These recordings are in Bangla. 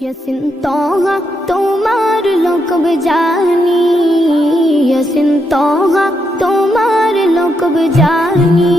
यसिन तोहा তোমার লোকব জানি यसिन तोहा তোমার লোকব জানি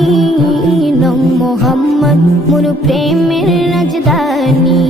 নম মোহাম্মদ মোর প্রেমের রাজধানী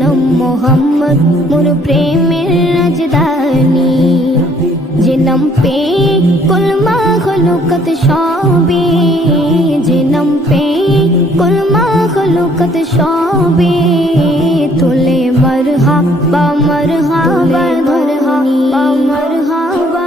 নম মোহাম্মদ মোর প্রেমের রাজধানী যে নাম পে কুলমা তাকত সবে তোলে মরহাবা মরহাবা মরহাবা মরহাবা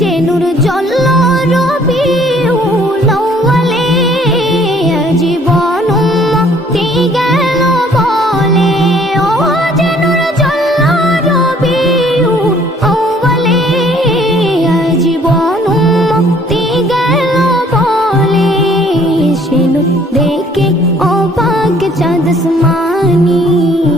যে নূর জল রবি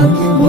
Lord, Lord.